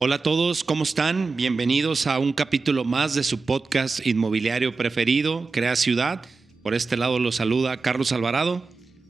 Hola a todos, ¿cómo están? Bienvenidos a un capítulo más de su podcast inmobiliario preferido, Crea Ciudad. Por este lado los saluda Carlos Alvarado.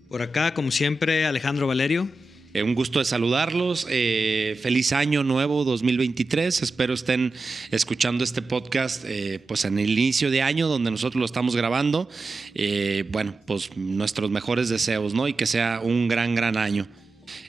Por acá, como siempre, Alejandro Valerio. Eh, un gusto de saludarlos. Eh, feliz año nuevo 2023. Espero estén escuchando este podcast eh, pues en el inicio de año donde nosotros lo estamos grabando. bueno, pues nuestros mejores deseos, ¿no? Y que sea un gran, gran año.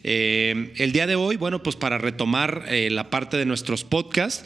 El día de hoy, bueno, pues para retomar la parte de nuestros podcasts,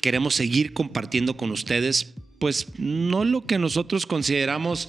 queremos seguir compartiendo con ustedes, pues no lo que nosotros consideramos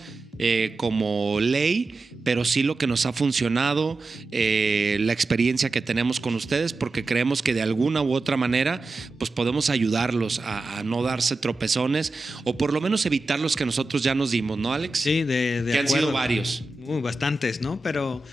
como ley, pero sí lo que nos ha funcionado, eh, la experiencia que tenemos con ustedes, porque creemos que de alguna u otra manera, pues podemos ayudarlos a, no darse tropezones o por lo menos evitar los que nosotros ya nos dimos, ¿no, Alex? Sí, de, que han sido varios. bastantes, ¿no? Pero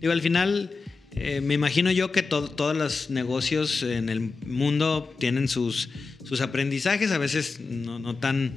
digo, al final... Eh, me imagino yo que todos los negocios en el mundo tienen sus, sus aprendizajes, a veces no, no tan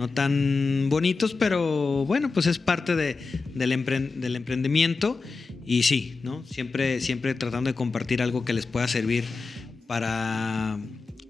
no tan bonitos, pero bueno, pues es parte de, del, emprendimiento y sí, ¿no? Siempre, siempre tratando de compartir algo que les pueda servir para,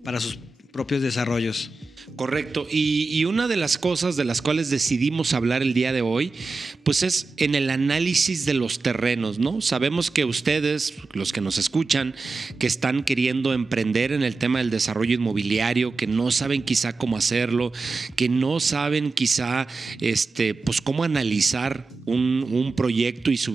para sus propios desarrollos. Correcto. Y, una de las cosas de las cuales decidimos hablar el día de hoy, pues es en el análisis de los terrenos, ¿no? Sabemos que ustedes, los que nos escuchan, que están queriendo emprender en el tema del desarrollo inmobiliario, que no saben quizá cómo hacerlo, que no saben quizá, este, pues cómo analizar un, un proyecto y su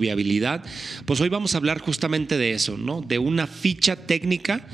viabilidad, pues hoy vamos a hablar justamente de eso, ¿no? De una ficha técnica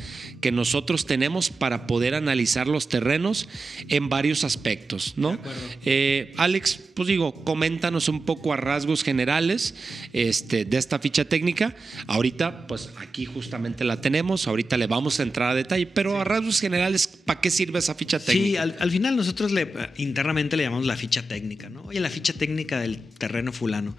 que nosotros tenemos para poder analizar los terrenos en varios aspectos, ¿no? Eh, Alex, pues digo, coméntanos un poco a rasgos generales este, de esta ficha técnica. Ahorita, pues aquí justamente la tenemos, ahorita le vamos a entrar a detalle, pero a rasgos generales, ¿para qué sirve esa ficha técnica? Sí, al, final nosotros le, internamente le llamamos la ficha técnica, ¿no? Oye, la ficha técnica del terreno fulano.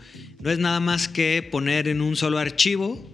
No es nada más que poner en un solo archivo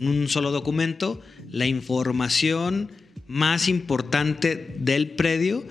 en un solo documento la información más importante del predio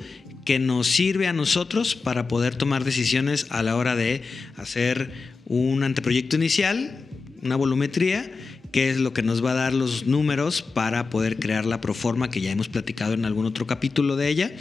que nos sirve a nosotros para poder tomar decisiones a la hora de hacer un anteproyecto inicial, una volumetría, que es lo que nos va a dar los números para poder crear la proforma que ya hemos platicado en algún otro capítulo de ella.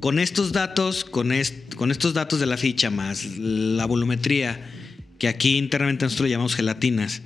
Con estos datos, con, estos datos de la ficha más la volumetría, que aquí internamente nosotros llamamos gelatinas,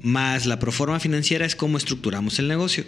más la proforma financiera es cómo estructuramos el negocio.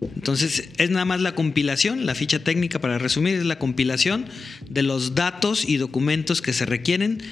Entonces, es nada más la compilación, la ficha técnica para resumir, es la compilación de los datos y documentos que se requieren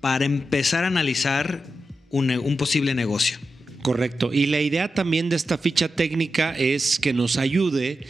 para empezar a analizar un, posible negocio. Correcto. Y la idea también de esta ficha técnica es que nos ayude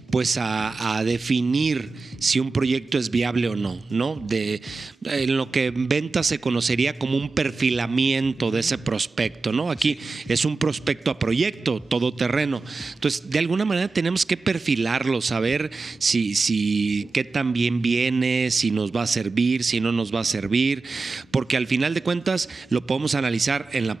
pues a, definir si un proyecto es viable o no, ¿no? De, en lo que en venta se conocería como un perfilamiento de ese prospecto, ¿no? Aquí es un prospecto a proyecto, todo terreno. Entonces, de alguna manera tenemos que perfilarlo, saber si, si qué tan bien viene, si nos va a servir, si no nos va a servir, porque al final de cuentas lo podemos analizar en la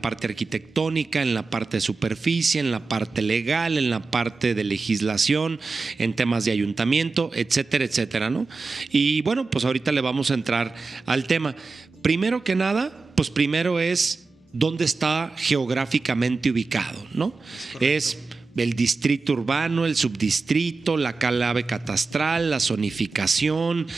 parte arquitectónica, en la parte de superficie, en la parte legal, en la parte de legislación, en temas de ayuntamiento, etcétera, etcétera, ¿no? Y bueno, pues ahorita le vamos a entrar al tema. Primero que nada, pues primero es dónde está geográficamente ubicado, ¿no? Es el distrito urbano, el subdistrito, la clave catastral, la zonificación,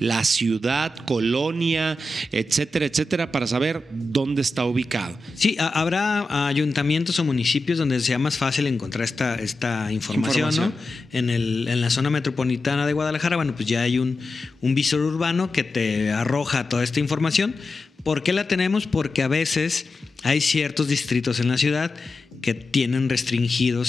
la ciudad, colonia, etcétera, etcétera, para saber dónde está ubicado. Sí, habrá ayuntamientos o municipios donde sea más fácil encontrar esta, esta información, ¿no? En, el, en la zona metropolitana de Guadalajara, bueno, pues ya hay un, un visor urbano que te arroja toda esta información. ¿Por qué la tenemos? Porque a veces hay ciertos distritos en la ciudad que tienen restringidos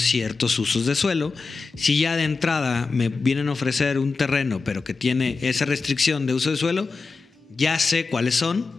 ciertos usos de suelo. Si ya de entrada me vienen a ofrecer un terreno, pero que tiene esa restricción de uso de suelo, ya sé cuáles son,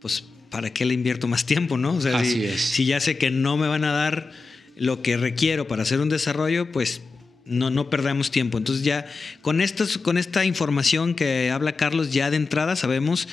pues ¿para qué le invierto más tiempo, no? O sea, si, si, ya sé que no me van a dar lo que requiero para hacer un desarrollo, pues no, no perdamos tiempo. Entonces ya con, estos, con esta información que habla Carlos, ya de entrada sabemos,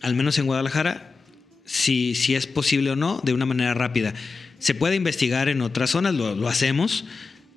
al menos en Guadalajara, si, si es posible o no, de una manera rápida. Se puede investigar en otras zonas, lo, hacemos.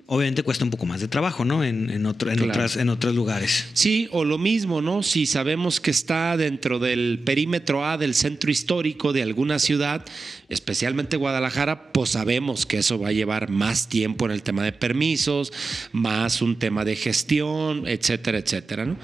Obviamente cuesta un poco más de trabajo, ¿no? En, en, otras, en otros lugares. Sí, o lo mismo, ¿no? Si sabemos que está dentro del perímetro A del centro histórico de alguna ciudad, especialmente Guadalajara, pues sabemos que eso va a llevar más tiempo en el tema de permisos, más un tema de gestión, etcétera, etcétera. ¿no?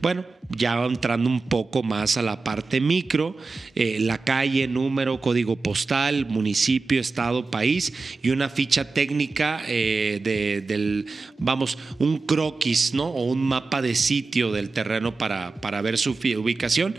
Bueno, ya entrando un poco más a la parte micro, eh, la calle, número, código postal, municipio, estado, país y una ficha técnica eh, de, del, vamos, un croquis, ¿no? O un mapa de sitio del terreno para, para ver su ubicación.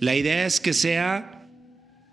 La idea es que sea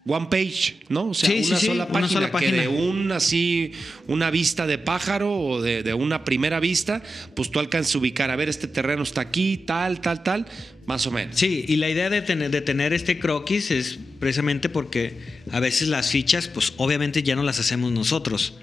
one page, ¿no? O sea, una, sola página, que de un así, una vista de pájaro o de, una primera vista, pues tú alcanzas a ubicar, a ver, este terreno está aquí, tal, tal, tal, más o menos. Sí, y la idea de tener, de tener este croquis es precisamente porque a veces las fichas, pues obviamente ya no las hacemos nosotros.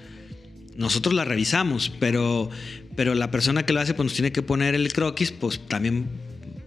Nosotros las revisamos, pero, pero la persona que lo hace, pues nos tiene que poner el croquis, pues también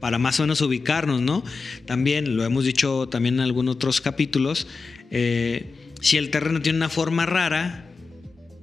para más o menos ubicarnos, ¿no? También, lo hemos dicho también en algunos otros capítulos, eh, si el terreno tiene una forma rara,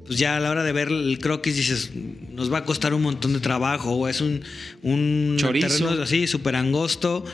pues ya a la hora de ver el croquis dices, nos va a costar un montón de trabajo, o es un, un terreno así súper angosto,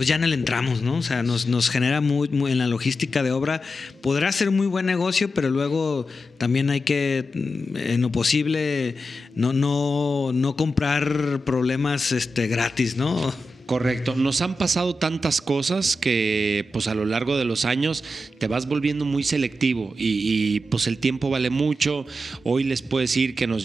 pues ya no le entramos, ¿no? O sea, nos, nos genera muy, en la logística de obra, podrá ser muy buen negocio, pero luego también hay que, mm, en lo posible, no, no, no comprar problemas este, gratis, ¿no? Correcto. Nos han pasado tantas cosas que pues a lo largo de los años te vas volviendo muy selectivo y, pues el tiempo vale mucho. Hoy les puedo decir que nos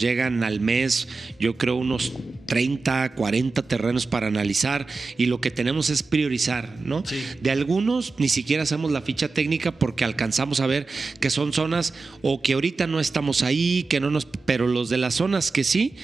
llegan al mes yo creo unos 30, 40 terrenos para analizar y lo que tenemos es priorizar, ¿no? De algunos ni siquiera hacemos la ficha técnica porque alcanzamos a ver que son zonas o que ahorita no estamos ahí, que no nos... Pero los de las zonas que sí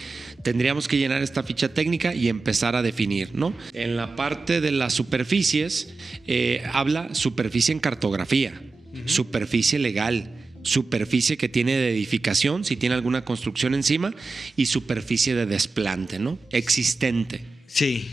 tendríamos que llenar esta ficha técnica y empezar a definir, ¿no? En la parte de las superficies, eh, habla superficie en cartografía, superficie legal, superficie que tiene de edificación, si tiene alguna construcción encima, y superficie de desplante, ¿no? Existente. Sí.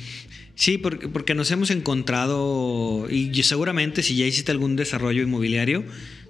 Sí, porque, porque nos hemos encontrado, y seguramente si ya hiciste algún desarrollo inmobiliario,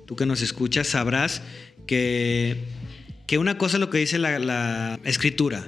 tú que nos escuchas sabrás que, que una cosa es lo que dice la escritura,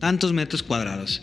tantos metros cuadrados.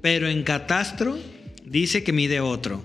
Pero en catastro dice que mide otro.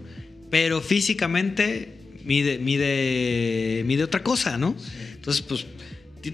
Pero físicamente mide, mide, mide otra cosa, ¿no? Entonces, pues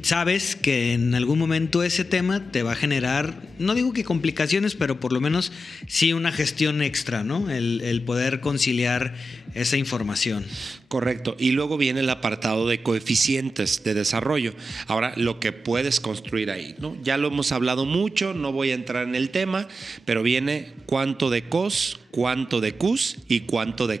sabes que en algún momento ese tema te va a generar, no digo que complicaciones, pero por lo menos sí una gestión extra, ¿no? El, el poder conciliar esa información. Correcto. Y luego viene el apartado de coeficientes de desarrollo. Ahora, lo que puedes construir ahí, ¿no? Ya lo hemos hablado mucho, no voy a entrar en el tema, pero viene cuánto de COS, cuánto de CUS y cuánto de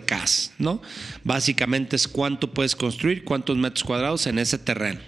CAS, ¿no? Básicamente es cuánto puedes construir, cuántos metros cuadrados en ese terreno.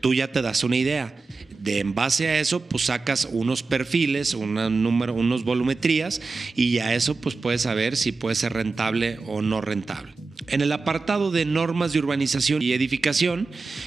Tú ya te das una idea de en base a eso, pues sacas unos perfiles, unos volumetrías y ya eso pues puedes saber si puede ser rentable o no rentable. En el apartado de normas de urbanización y edificación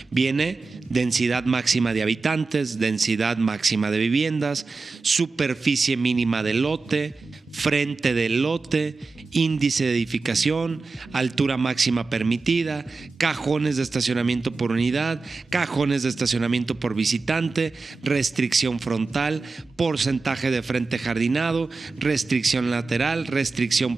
viene densidad máxima de habitantes, densidad máxima de viviendas, superficie mínima del lote, frente del lote, índice de edificación, altura máxima permitida, cajones de estacionamiento por unidad, cajones de estacionamiento por visitante, restricción frontal, porcentaje de frente jardinado, restricción lateral, restricción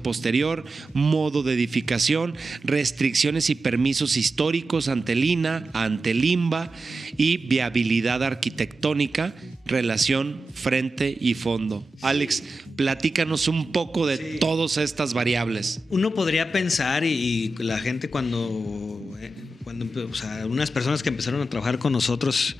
posterior, modo de edificación, restricciones y permisos históricos ante Lina, ante Limba y viabilidad arquitectónica, relación frente y fondo. Alex, platícanos un poco de todas estas variables. Uno podría pensar, y, la gente cuando, eh, cuando o sea, unas personas que empezaron a trabajar con nosotros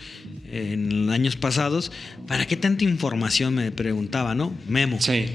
en años pasados, ¿para qué tanta información? Me preguntaba, ¿no? Memo. Sí.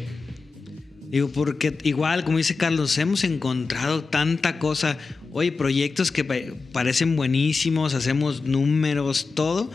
Digo, porque igual, como dice Carlos, hemos encontrado tanta cosa. Oye, proyectos que parecen buenísimos, hacemos números, todo,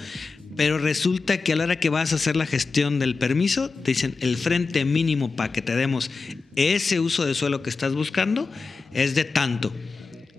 pero resulta que a la hora que vas a hacer la gestión del permiso, te dicen el frente mínimo para que te demos ese uso de suelo que estás buscando es de tanto.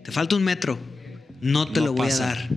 Te falta un metro, no te lo voy a dar.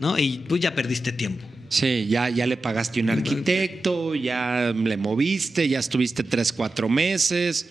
¿no? Y pues ya perdiste tiempo. Sí, ya, ya le pagaste un arquitecto, ya le moviste, ya estuviste tres, cuatro meses.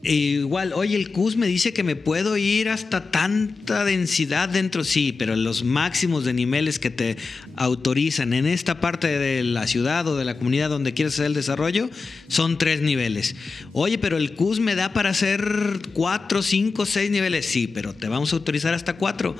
Igual, oye, el CUS me dice que me puedo ir hasta tanta densidad dentro, sí, pero los máximos de niveles que te autorizan en esta parte de la ciudad o de la comunidad donde quieres hacer el desarrollo son tres niveles. Oye, pero el CUS me da para hacer cuatro, cinco, seis niveles, sí, pero te vamos a autorizar hasta cuatro.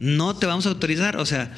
no te vamos a autorizar. O sea,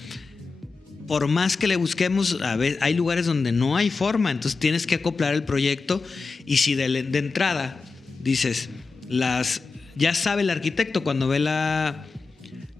por más que le busquemos, a ver, hay lugares donde no hay forma, entonces tienes que acoplar el proyecto y si de, de entrada dices, las, ya sabe el arquitecto cuando ve la,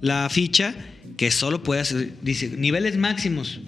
la ficha que solo puede hacer, dice, niveles máximos,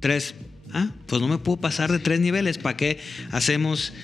tres. Ah, pues no me puedo pasar de tres niveles. ¿Para qué hacemos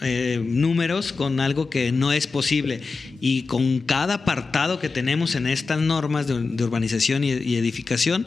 eh, números con algo que no es posible? Y con cada apartado que tenemos en estas normas de, urbanización y, edificación,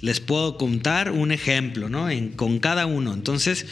les puedo contar un ejemplo, ¿no? En, con cada uno. Entonces,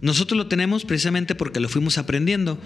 nosotros lo tenemos precisamente porque lo fuimos aprendiendo.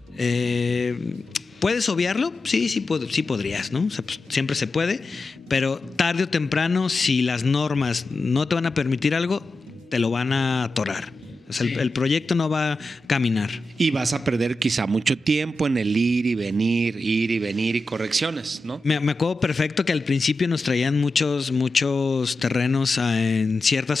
Eh, ¿Puedes obviarlo? Sí, sí, sí podrías, ¿no? Pues, siempre se puede, pero tarde o temprano, si las normas no te van a permitir algo, te lo van a atorar. O sea, el, proyecto no va a caminar. Y vas a perder quizá mucho tiempo en el ir y venir, ir y venir y correcciones, ¿no? Me, me acuerdo perfecto que al principio nos traían muchos, muchos terrenos en ciertas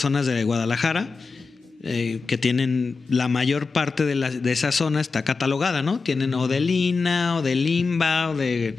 zonas de Guadalajara eh, que tienen la mayor parte de, la, de, esa zona está catalogada, ¿no? Tienen o de lina, o de limba, o de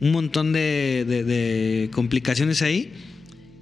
un montón de, de, complicaciones ahí.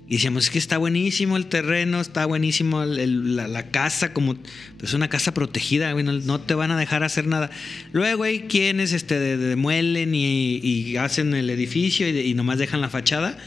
Y decíamos, es que está buenísimo el terreno, está buenísimo la, casa, como es una casa protegida, no, te van a dejar hacer nada. Luego hay quienes este, demuelen y, y, hacen el edificio y, y nomás dejan la fachada,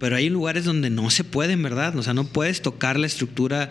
pero hay lugares donde no se pueden, ¿verdad? O sea, no puedes tocar la estructura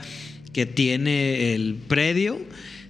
que tiene el predio.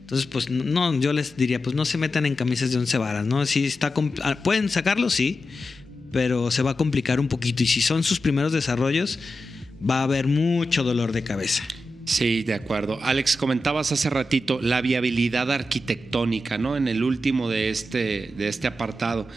Entonces, pues no, yo les diría, pues no se metan en camisas de once varas, ¿no? Si está ah, pueden sacarlo, sí, pero se va a complicar un poquito. Y si son sus primeros desarrollos, va a haber mucho dolor de cabeza. Sí, de acuerdo. Alex, comentabas hace ratito la viabilidad arquitectónica, ¿no? En el último de este, de este apartado,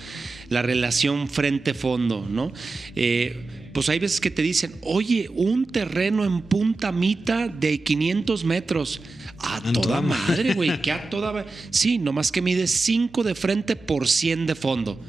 la relación frente-fondo, ¿no? Eh, pues hay veces que te dicen, oye, un terreno en Punta Mita de 500 metros. A toda madre, güey, que a toda. Sí, nomás que mide 5 de frente por 100 de fondo.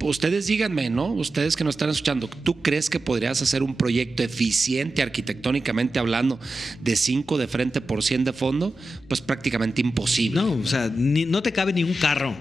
Ustedes díganme, ¿no? Ustedes que nos están escuchando, ¿tú crees que podrías hacer un proyecto eficiente arquitectónicamente hablando de 5 de frente por 100 de fondo? Pues prácticamente imposible. No, o sea, no te cabe ni un carro.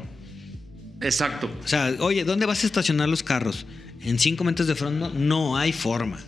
Exacto. O sea, oye, ¿dónde vas a estacionar los carros? En 5 metros de fondo no hay forma.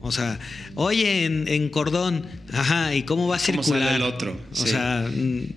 O sea, oye, en, cordón, ajá, ¿y cómo va a circular? el otro? O sea. Mm,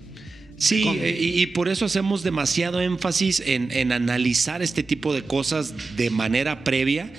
sí, y, por eso hacemos demasiado énfasis en, en analizar este tipo de cosas de manera previa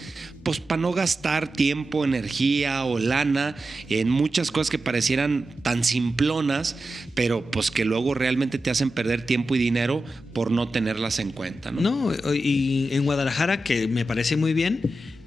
pues para no gastar tiempo, energía o lana en muchas cosas que parecieran tan simplonas, pero pues que luego realmente te hacen perder tiempo y dinero por no tenerlas en cuenta. No, no y en Guadalajara, que me parece muy bien,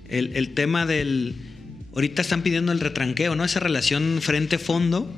el, tema del... Ahorita están pidiendo el retranqueo, ¿no? Esa relación frente-fondo.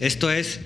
Esto es...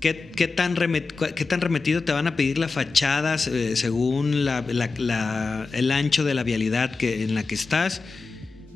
¿Qué, tan ¿Qué tan remetido te van a pedir las fachadas eh, según el ancho de la vialidad que, en la que estás?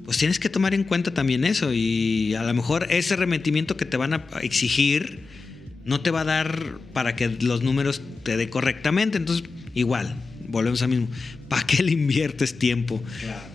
Pues tienes que tomar en cuenta también eso y a lo mejor ese remetimiento que te van a exigir no te va a dar para que los números te dé correctamente. Entonces, igual, volvemos a mismo. ¿Para qué le inviertes tiempo?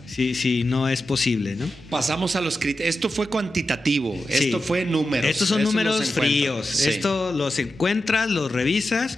Si, no es posible, ¿no? Pasamos a los criterios. Esto fue cuantitativo, esto fue números. Estos son números fríos. Esto los encuentras, los revisas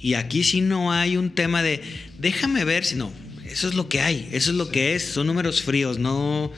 y aquí sí no hay un tema de déjame ver si no. Eso es lo que hay, eso es lo que es, son números fríos, no,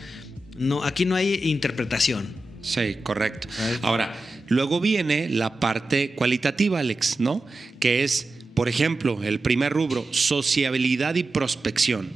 no, aquí no hay interpretación. Sí, correcto. Ahora, luego viene la parte cualitativa, Alex, ¿no? Que es, por ejemplo, el primer rubro, sociabilidad y prospección,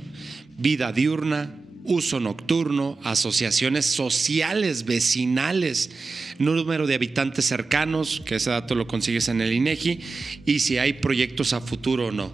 vida diurna, uso nocturno, asociaciones sociales, vecinales, número de habitantes cercanos, que ese dato lo consigues en el INEGI, y si hay proyectos a futuro o no.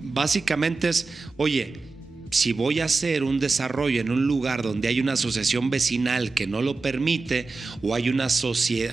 Básicamente es, oye, si voy a hacer un desarrollo en un lugar donde hay una asociación vecinal que no lo permite, o hay una,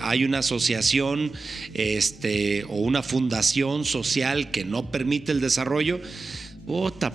hay una asociación este, o una fundación social que no permite el desarrollo,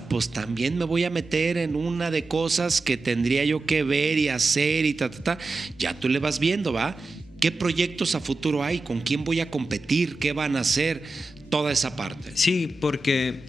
pues también me voy a meter en una de cosas que tendría yo que ver y hacer y ta, ta, ta. Ya tú le vas viendo, ¿va? ¿Qué proyectos a futuro hay? ¿Con quién voy a competir? ¿Qué van a hacer? Toda esa parte. Sí, porque,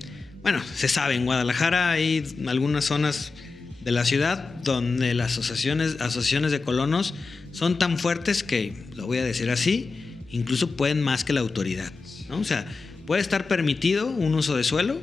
bueno, se sabe, en Guadalajara hay algunas zonas de la ciudad donde las asociaciones, asociaciones de colonos son tan fuertes que, lo voy a decir así, incluso pueden más que la autoridad. ¿no? O sea, puede estar permitido un uso de suelo,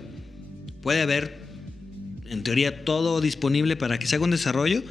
puede haber en teoría todo disponible para que se haga un desarrollo,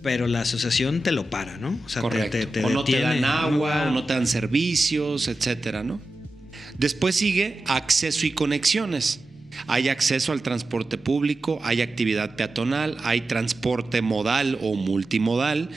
pero la asociación te lo para, ¿no? O sea, o no te dan agua, o no te dan servicios, etcétera, ¿no? Después sigue acceso y conexiones. Hay acceso al transporte público, hay actividad peatonal, hay transporte modal o multimodal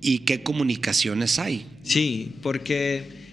y qué comunicaciones hay. Sí, porque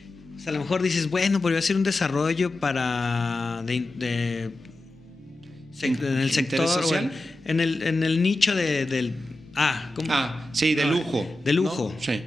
a lo mejor dices, bueno, podría ser un desarrollo para de, en el sector social, en, el, en el nicho de, del ah, ¿cómo? ah, sí, de lujo, de lujo, sí,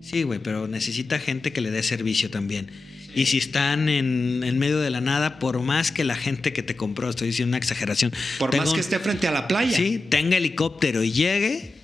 sí, güey, pero necesita gente que le dé servicio también. Y si están en, en, medio de la nada, por más que la gente que te compró, estoy diciendo una exageración. Por más que esté frente a la playa. Sí, tenga helicóptero y llegue,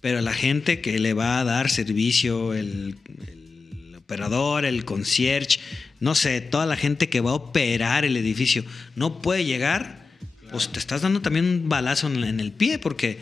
pero la gente que le va a dar servicio, el, el operador, el concierge, no sé, toda la gente que va a operar el edificio, no puede llegar, pues te estás dando también un balazo en, en el pie, porque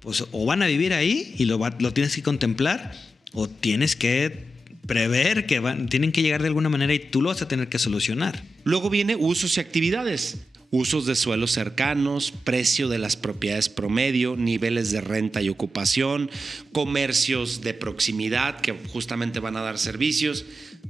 pues o van a vivir ahí y lo, lo tienes que contemplar, o tienes que prever que van, tienen que llegar de alguna manera y tú lo vas a tener que solucionar. Luego viene usos y actividades. Usos de suelos cercanos, precio de las propiedades promedio, niveles de renta y ocupación, comercios de proximidad que justamente van a dar servicios.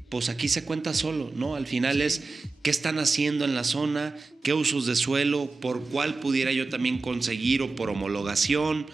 Pues aquí se cuenta solo, ¿no? Al final es qué están haciendo en la zona, qué usos de suelo, por cuál pudiera yo también conseguir o por homologación,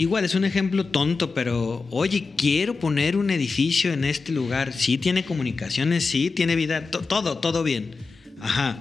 Igual es un ejemplo tonto, pero oye, quiero poner un edificio en este lugar. Sí tiene comunicaciones, sí tiene vida, todo, todo bien. Ajá.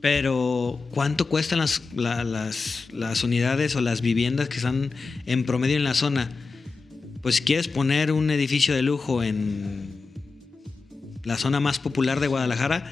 Pero ¿cuánto cuestan las, las, unidades o las viviendas que están en promedio en la zona? Pues si quieres poner un edificio de lujo en la zona más popular de Guadalajara,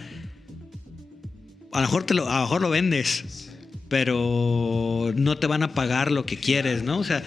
a lo mejor, te lo, a lo, mejor lo vendes pero no te van a pagar lo que quieres, ¿no? O sea,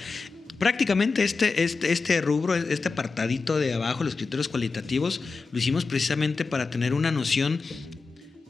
Prácticamente este, este, este rubro, este apartadito de abajo, los criterios cualitativos, lo hicimos precisamente para tener una noción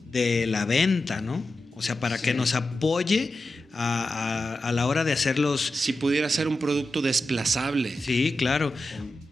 de la venta, ¿no? O sea, para que nos apoye a, la hora de hacerlos. Si pudiera ser un producto desplazable. Sí, claro.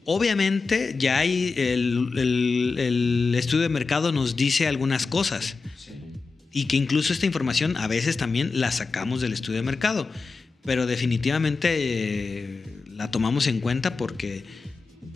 Obviamente ya hay el, el estudio de mercado nos dice algunas cosas. Y que incluso esta información a veces también la sacamos del estudio de mercado pero definitivamente eh, la tomamos en cuenta porque...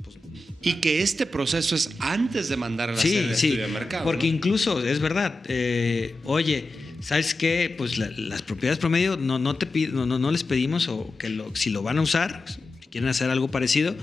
Pues, y que este proceso es antes de mandar a la sí, el estudio de mercado. Porque incluso, es verdad, eh, oye, ¿sabes qué? Pues las propiedades promedio no, no, te no, no, les pedimos o que si lo van a usar, si quieren hacer algo parecido,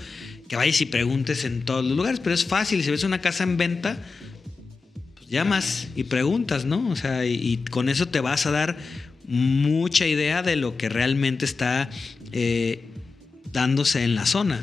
que vayas y preguntes en todos los lugares, pero es fácil, si ves una casa en venta, pues llamas y preguntas, ¿no? O sea, y con eso te vas a dar mucha idea de lo que realmente está eh, dándose en la zona.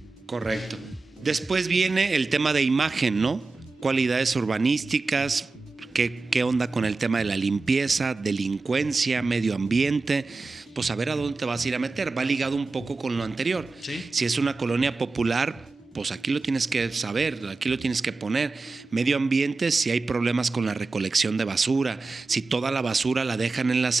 Correcto. Después viene el tema de imagen, ¿no? Cualidades urbanísticas, qué, qué onda con el tema de la limpieza, delincuencia, medio ambiente pues a ver a dónde te vas a ir a meter. Va ligado un poco con lo anterior. Si es una colonia popular, pues aquí lo tienes que saber, aquí lo tienes que poner. Medio ambiente, si hay problemas con la recolección de basura, si toda la basura la dejan en las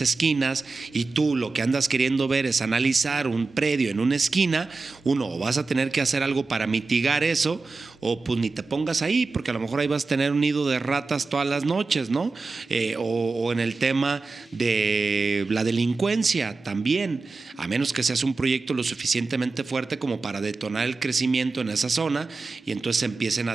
esquinas y tú lo que andas queriendo ver es analizar un predio en una esquina, uno, vas a tener que hacer algo para mitigar eso o pues ni te pongas ahí, porque a lo mejor ahí vas a tener un nido de ratas todas las noches, ¿no? Eh, o, en el tema de la delincuencia también, a menos que seas un proyecto lo suficientemente fuerte como para detonar el crecimiento en esa zona y entonces empiecen a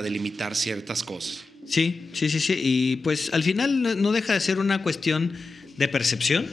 delimitar ciertas cosas. Sí, sí, sí, sí. Y pues al final no deja de ser una cuestión de percepción,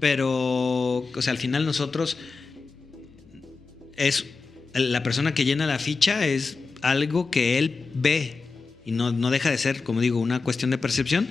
pero, o sea, al final nosotros es la persona que llena la ficha es algo que él ve y no, deja de ser, como digo, una cuestión de percepción,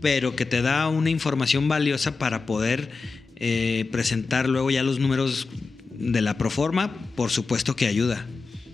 pero que te da una información valiosa para poder eh, presentar luego ya los números de la proforma, por supuesto que ayuda.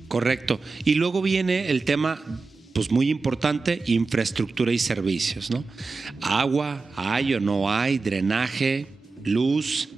Correcto. Y luego viene el tema, pues muy importante, infraestructura y servicios, ¿no? Agua, hay o no hay, drenaje, luz,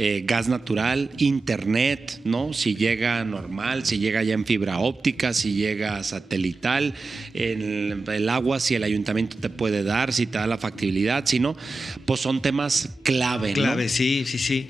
eh, gas natural, internet, ¿no? Si llega normal, si llega ya en fibra óptica, si llega satelital, el, el, agua, si el ayuntamiento te puede dar, si te da la factibilidad, si no, pues son temas clave. Clave, sí, sí, sí.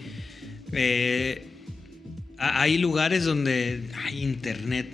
Eh, hay lugares donde hay internet.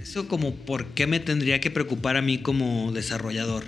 Eso como, ¿por qué me tendría que preocupar a mí como desarrollador?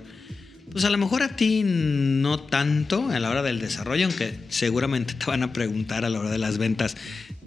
Pues a lo mejor a ti no tanto a la hora del desarrollo, aunque seguramente te van a preguntar a la hora de las ventas,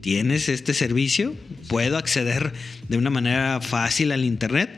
¿tienes este servicio? ¿Puedo acceder de una manera fácil al Internet?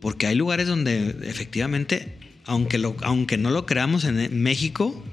Porque hay lugares donde efectivamente, aunque, lo, aunque no lo creamos en México,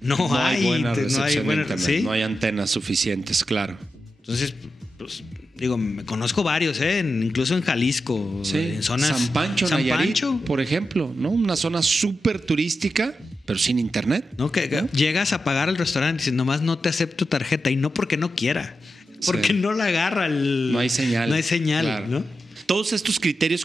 no, hay, buena no hay buena- buena- ¿sí? no hay antenas suficientes, claro. Entonces, pues, digo, me conozco varios, ¿eh? Incluso en Jalisco, en zonas... San Pancho, San Nayarit, Pancho, por ejemplo, ¿no? Una zona súper turística, pero sin internet. ¿no? Que, que llegas a pagar al restaurante y dices, nomás no te acepto tarjeta y no porque no quiera, porque Sí. no la agarra el... No hay señal. No hay señal, Claro. ¿no? Todos estos criterios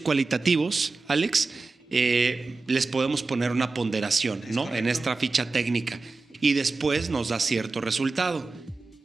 cualitativos, Alex, eh, les podemos poner una ponderación, ¿no? En esta ficha técnica. Y después nos da cierto resultado.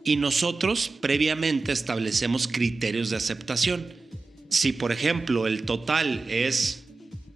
Y nosotros previamente establecemos criterios de aceptación. Si, por ejemplo, el total es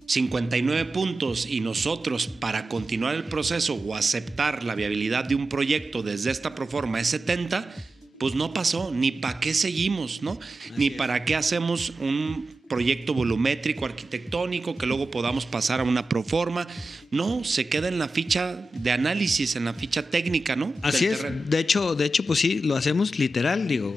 59 puntos y nosotros para continuar el proceso o aceptar la viabilidad de un proyecto desde esta proforma es 70, pues no pasó, ni para qué seguimos, ¿no? ni para qué hacemos un proyecto volumétrico arquitectónico que luego podamos pasar a una proforma. No, se queda en la ficha de análisis, en la ficha técnica, ¿no? Así Del es. terreno. De hecho, de hecho, pues sí, lo hacemos literal, digo.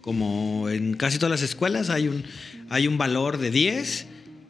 Como en casi todas las escuelas hay un, hay un valor de 10.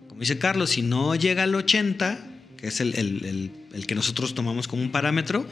Como dice Carlos, si no llega al 80, que es el, el- el- el que nosotros tomamos como un parámetro,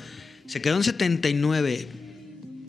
se quedó en 79.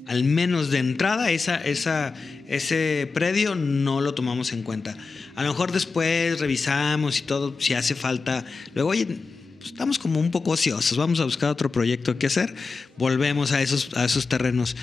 Al menos de entrada, esa, ese predio no lo tomamos en cuenta. A lo mejor después revisamos y todo, si hace falta. Luego, oye, pues estamos como un poco ociosos, vamos a buscar otro proyecto que hacer, volvemos a esos, a esos terrenos.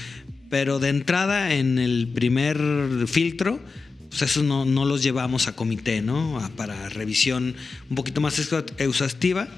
Pero de entrada, en el primer filtro, pues esos no, no los llevamos a comité, ¿no? Para revisión un poquito más exhaustiva.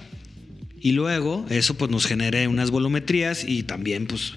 Y luego eso pues nos genere unas volumetrías y también pues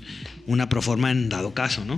una proforma en dado caso, ¿no?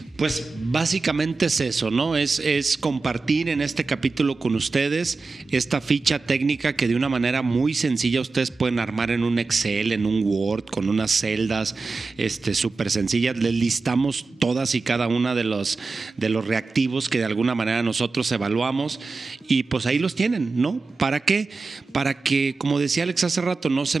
Pues básicamente es eso, ¿no? Es, compartir en este capítulo con ustedes esta ficha técnica que de una manera muy sencilla ustedes pueden armar en un Excel, en un Word, con unas celdas este, súper sencillas. Les listamos todas y cada una de los, de los reactivos que de alguna manera nosotros evaluamos y pues ahí los tienen, ¿no? ¿Para qué? Para que, como decía Alex hace rato, no se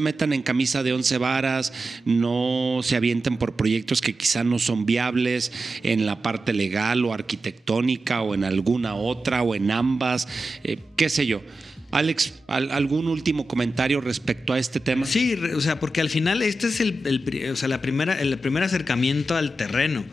metan en camisa de once varas, no se avienten por proyectos que quizá no son viables en la parte legal o arquitectónica o en alguna otra o en ambas, eh, qué sé yo. Alex, ¿al- ¿algún último comentario respecto a este tema? Sí, o sea, porque al final este es el, el o sea, la primera, el primer acercamiento al terreno.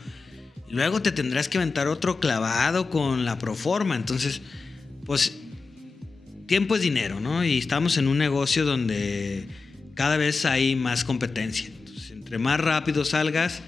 Luego te tendrás que aventar otro clavado con la proforma. Entonces, pues, tiempo es dinero, ¿no? Y estamos en un negocio donde cada vez hay más competencia. Entonces, entre más rápido salgas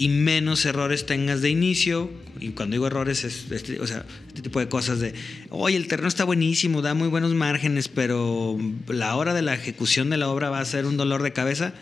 y menos errores tengas de inicio, y cuando digo errores es este, o sea, este tipo de cosas de, oye, el terreno está buenísimo, da muy buenos márgenes, pero la hora de la ejecución de la obra va a ser un dolor de cabeza,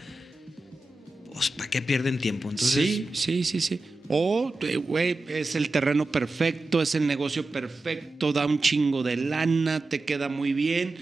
pues ¿para qué pierden tiempo? Entonces, sí, sí, sí, sí. O, eh, güey, es el terreno perfecto, es el negocio perfecto, da un chingo de lana, te queda muy bien,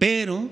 pero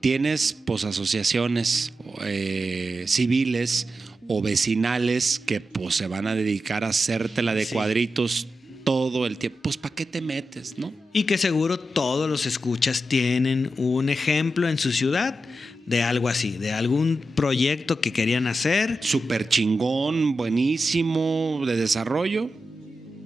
tienes pues asociaciones eh, civiles o vecinales que pues se van a dedicar a hacértela de Sí. cuadritos todo el tiempo. Pues ¿para qué te metes, no? Y que seguro todos los escuchas tienen un ejemplo en su ciudad de algo así, de algún proyecto que querían hacer. Súper chingón, buenísimo, de desarrollo,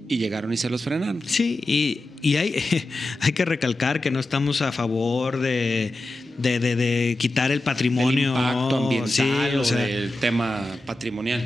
y llegaron y se los frenaron. Sí, y, y hay, hay que recalcar que no estamos a favor de, de, de- de quitar el patrimonio. el impacto ambiental Sí, o o sea, del tema patrimonial.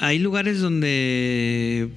hay lugares donde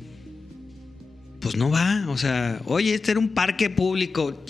pues no va, o sea, oye, este era un parque público.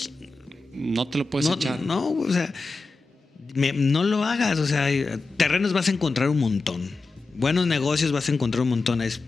No te lo puedes no, echar. no, o sea, me- no lo hagas, o sea, terrenos vas a encontrar un montón. Buenos negocios vas a encontrar un montón. Es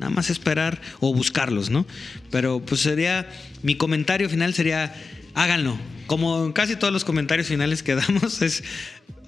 nada más esperar o buscarlos, ¿no? Pero pues sería, mi comentario final sería, háganlo. Como casi todos los comentarios finales que damos, es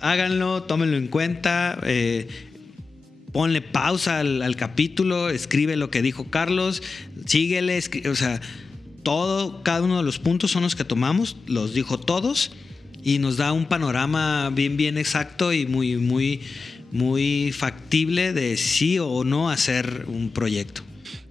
háganlo, tómenlo en cuenta. eh, ponle pausa al, capítulo, escribe lo que dijo Carlos, síguele, o sea, todo, cada uno de los puntos son los que tomamos, los dijo todos y nos da un panorama bien, bien exacto y muy, muy, muy factible de sí o no hacer un proyecto.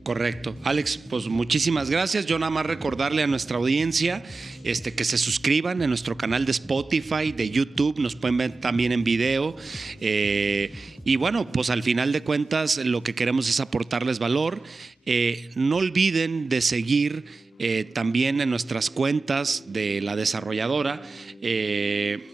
Correcto. Alex, pues muchísimas gracias. Yo nada más recordarle a nuestra audiencia este, que se suscriban en nuestro canal de Spotify, de YouTube, nos pueden ver también en video. Eh, y bueno, pues al final de cuentas lo que queremos es aportarles valor. Eh, no olviden de seguir eh, también en nuestras cuentas de la desarrolladora,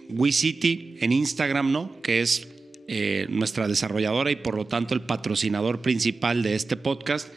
WeCity en Instagram, ¿no? Que es nuestra desarrolladora y por lo tanto el patrocinador principal de este podcast.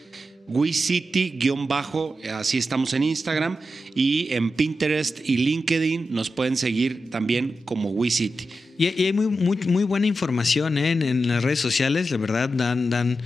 WeCity-bajo, así estamos en Instagram y en Pinterest y LinkedIn nos pueden seguir también como WeCity. Y, hay muy, muy, buena información ¿eh? en, las redes sociales, de verdad dan, dan,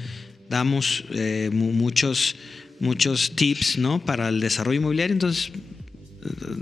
damos eh, muchos, muchos tips ¿no? para el desarrollo inmobiliario, entonces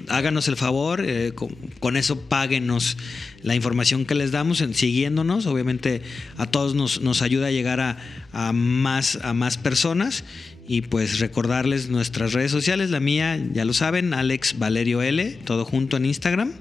háganos el favor, eh, con, eso páguenos la información que les damos, en, siguiéndonos. Obviamente a todos nos, nos ayuda a llegar a, más, a más personas. Y pues recordarles nuestras redes sociales, la mía, ya lo saben, Alex Valerio L, todo junto en Instagram.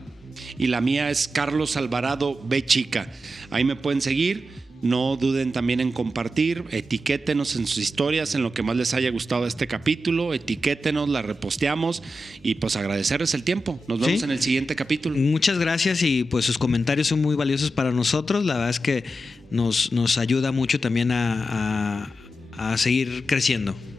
Y la mía es Carlos Alvarado B Chica. Ahí me pueden seguir. No duden también en compartir, etiquétenos en sus historias, en lo que más les haya gustado este capítulo, etiquétenos, la reposteamos y pues agradecerles el tiempo. Nos vemos en el siguiente capítulo. Muchas gracias y pues sus comentarios son muy valiosos para nosotros. La verdad es que nos, nos ayuda mucho también a, a seguir creciendo.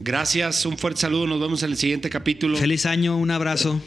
Gracias, un fuerte saludo, nos vemos en el siguiente capítulo. Feliz año, un abrazo.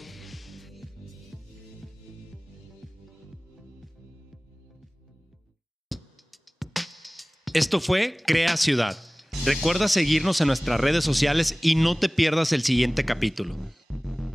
Esto fue Crea Ciudad. Recuerda seguirnos en nuestras redes sociales y no te pierdas el siguiente capítulo.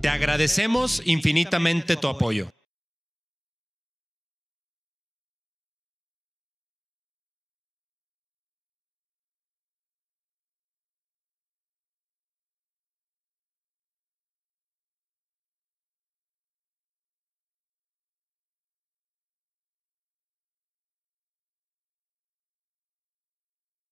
Te agradecemos infinitamente tu apoyo.